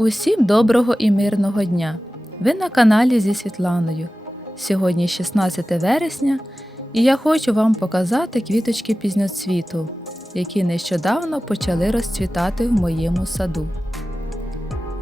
Усім доброго і мирного дня! Ви на каналі зі Світланою. Сьогодні 16 вересня, і я хочу вам показати квіточки пізноцвіту, які нещодавно почали розцвітати в моєму саду.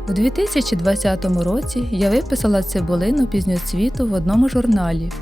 У 2020 році я виписала цибулину пізноцвіту в одному журналі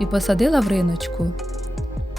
і посадила в риночку.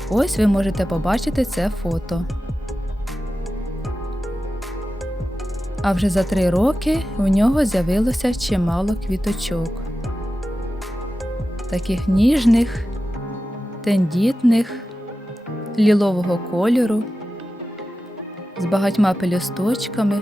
Ось ви можете побачити це фото. А вже за три роки у нього з'явилося чимало квіточок. Таких ніжних, тендітних, лілового кольору, з багатьма пелюсточками.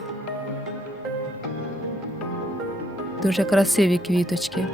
Дуже красиві квіточки.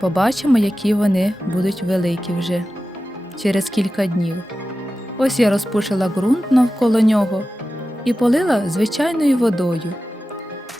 Побачимо, які вони будуть великі вже через кілька днів. Ось я розпушила ґрунт навколо нього і полила звичайною водою.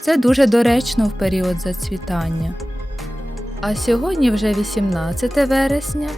Це дуже доречно в період зацвітання. А сьогодні вже 18 вересня,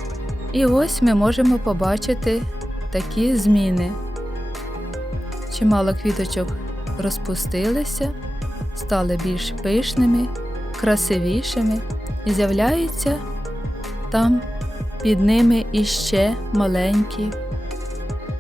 і ось ми можемо побачити такі зміни. Чимало квіточок розпустилися, стали більш пишними, красивішими і з'являються там під ними іще маленькі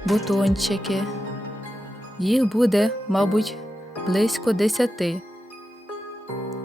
бутончики. Їх буде, мабуть, близько десяти.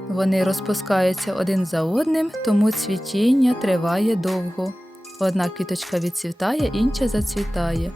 Вони розпускаються один за одним, тому цвітіння триває довго. Одна квіточка відцвітає, інша зацвітає.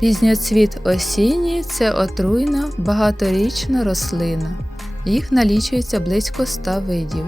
Пізньоцвіт осінній це отруйна багаторічна рослина. Їх налічується близько ста видів.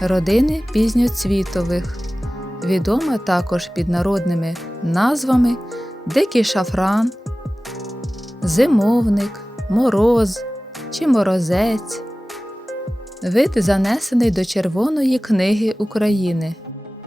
Родини пізньоцвітових. Відома також під народними назвами Дикий шафран, зимовник, мороз чи морозець. Вид занесений до Червоної книги України.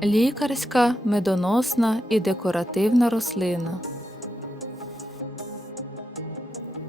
Лікарська, медоносна і декоративна рослина.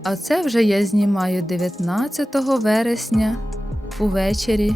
А це вже я знімаю 19 вересня увечері,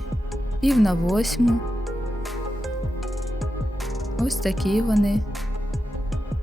пів на восьму. Ось такі вони.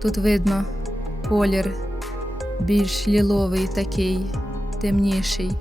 Тут видно колір більш ліловий такий, темніший,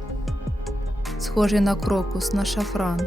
схожий на крокус, на шафран.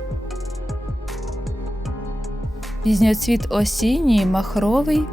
Пізньоцвіт осінній махровий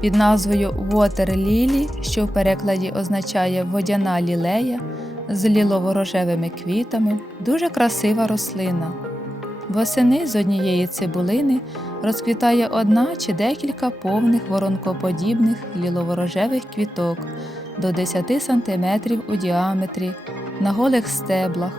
під назвою Water Lily, що в перекладі означає водяна лілея з лілово-рожевими квітами, дуже красива рослина. Восени з однієї цибулини розквітає одна чи декілька повних воронкоподібних ліловорожевих квіток до 10 см у діаметрі на голих стеблах.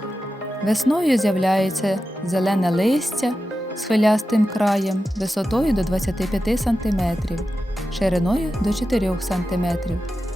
Весною з'являється зелене листя з хвилястим краєм висотою до 25 см, шириною до 4 см.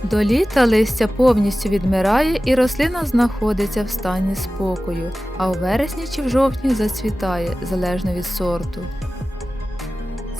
До літа листя повністю відмирає і рослина знаходиться в стані спокою, а у вересні чи в жовтні зацвітає залежно від сорту.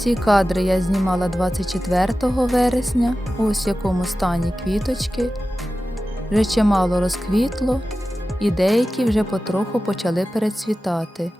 Ці кадри я знімала 24 вересня, ось в якому стані квіточки. Вже чимало розквітло, і деякі вже потроху почали перецвітати.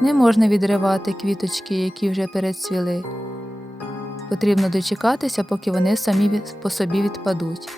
Не можна відривати квіточки, які вже перецвіли. Потрібно дочекатися, поки вони самі по собі відпадуть,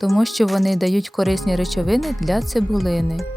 тому що вони дають корисні речовини для цибулини.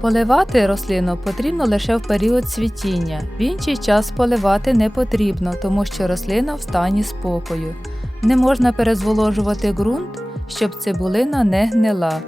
Поливати рослину потрібно лише в період цвітіння. В інший час поливати не потрібно, тому що рослина в стані спокою. Не можна перезволожувати ґрунт, щоб цибулина не гнила.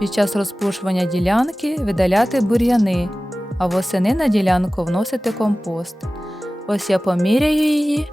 Під час розпушування ділянки видаляти бур'яни, а восени на ділянку вносити компост. Ось я поміряю її.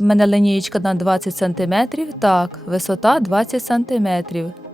В мене лінієчка на 20 см, так, висота 20 см,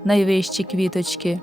найвищі квіточки.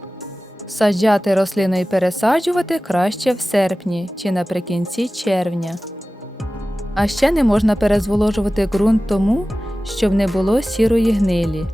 Саджати рослину і пересаджувати краще в серпні чи наприкінці червня. А ще не можна перезволожувати ґрунт тому, щоб не було сірої гнилі.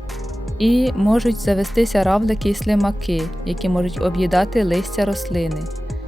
І можуть завестися равлики і слимаки, які можуть об'їдати листя рослини.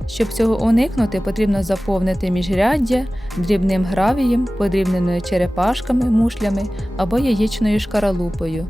Щоб цього уникнути, потрібно заповнити міжряддя дрібним гравієм, подрібненою черепашками, мушлями або яєчною шкаралупою,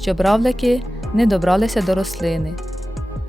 щоб равлики не добралися до рослини.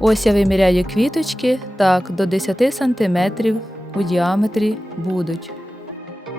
Ось я виміряю квіточки, так, до 10 см у діаметрі будуть.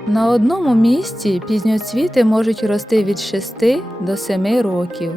На одному місці пізньоцвіти можуть рости від 6 до 7 років,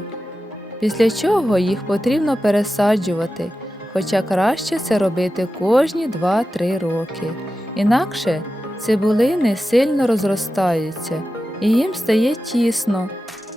після чого їх потрібно пересаджувати, Хоча краще це робити кожні 2-3 роки. Інакше цибулини сильно розростаються і їм стає тісно,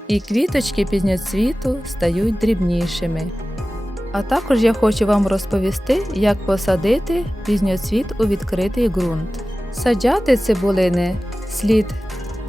і квіточки пізняцвіту стають дрібнішими. А також я хочу вам розповісти, як посадити пізньоцвіт у відкритий ґрунт. Саджати цибулини слід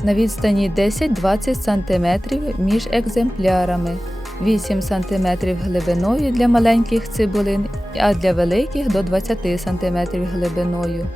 на відстані 10-20 см між екземплярами, 8 см глибиною для маленьких цибулин, а для великих до 20 см глибиною.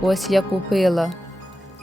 Ось я купила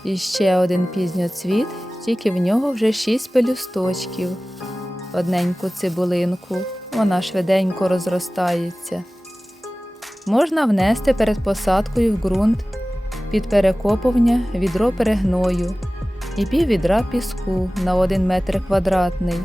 іще один пізньоцвіт, тільки в нього вже 6 пелюсточків. Одненьку цибулинку, вона швиденько розростається. Можна внести перед посадкою в ґрунт під перекопування відро перегною і пів відра піску на 1 метр квадратний.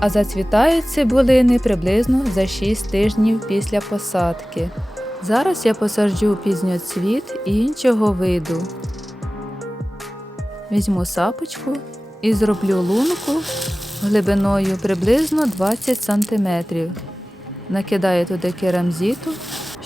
А зацвітають цибулини приблизно за 6 тижнів після посадки. Зараз я посаджу пізньоцвіт іншого виду. Візьму сапочку і зроблю лунку глибиною приблизно 20 см. Накидаю туди керамзіту,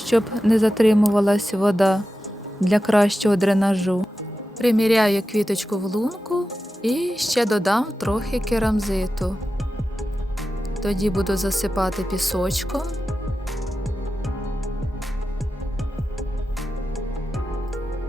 щоб не затримувалась вода для кращого дренажу. Приміряю квіточку в лунку і ще додам трохи керамзиту. Тоді буду засипати пісочком.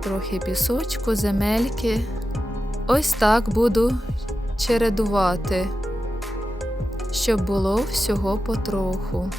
Трохи пісочку, земельки. Ось так буду чередувати, щоб було всього потроху.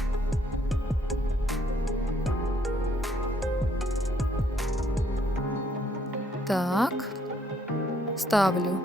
Так, ставлю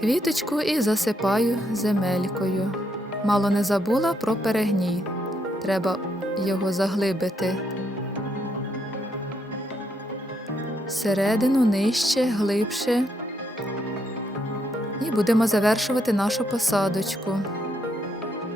квіточку і засипаю земелькою. Мало не забула про перегній. Треба його заглибити. Середину нижче, глибше. І будемо завершувати нашу посадочку.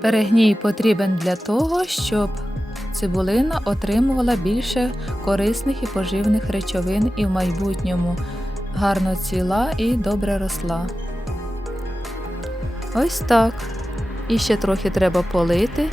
Перегній потрібен для того, щоб цибулина отримувала більше корисних і поживних речовин і в майбутньому гарно цвіла і добре росла. Ось так. І ще трохи треба полити.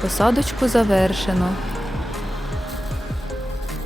Посадочку завершено.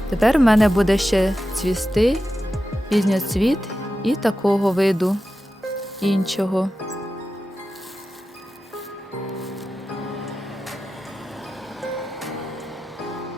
Тепер в мене буде ще цвісти пізньоцвіт і такого виду іншого.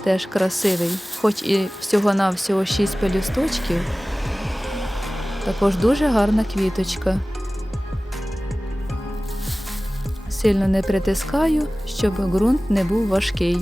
Теж красивий, хоч і всього-навсього 6 пелюсточків. Також дуже гарна квіточка. Сильно не притискаю, щоб ґрунт не був важкий.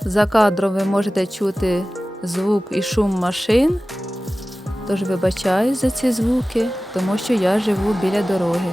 За кадром ви можете чути звук і шум машин, тож вибачаюсь за ці звуки, тому що я живу біля дороги.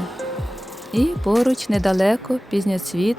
І поруч недалеко пізньоцвіт,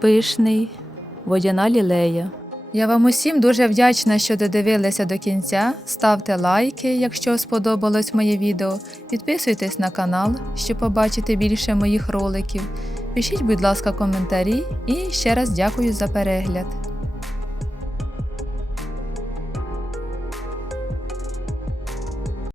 пишний, водяна лілея. Я вам усім дуже вдячна, що додивилися до кінця. Ставте лайки, якщо сподобалось моє відео. Підписуйтесь на канал, щоб побачити більше моїх роликів. Пишіть, будь ласка, коментарі і ще раз дякую за перегляд.